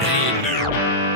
Three, two, one.